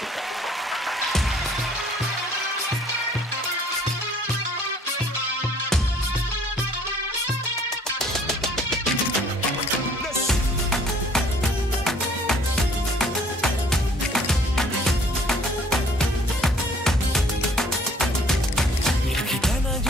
Thank you.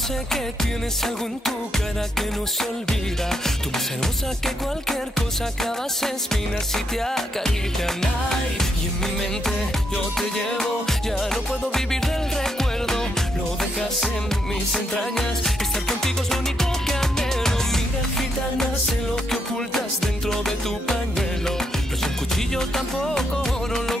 sé que tienes algo en tu cara que no se olvida. Tú más hermosa que cualquier cosa clavas espinas y te acarician. Ay, y en mi mente yo te llevo, ya no puedo vivir del recuerdo. Lo dejas en mis entrañas, estar contigo es lo único que anhelo. Mira, gitana, sé lo que ocultas dentro de tu pañuelo. No es un cuchillo tampoco oro, lo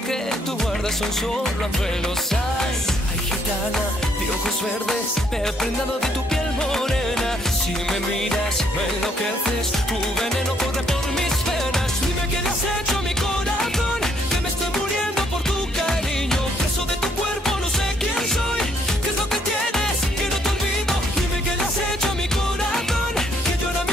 que tú guardas son solo anzuelos. Ay, ay, gitana ojos verdes, me he prendado de tu piel morena.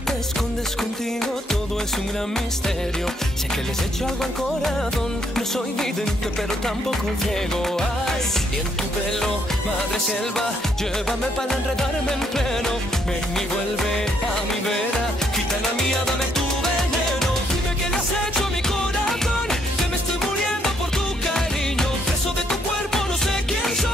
te escondes contigo todo es un gran misterio. Sé que les echo algo al corazón, no soy vidente pero tampoco ciego. Ay, y en tu pelo, madre selva, llévame para enredarme en pleno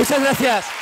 Muchas gracias.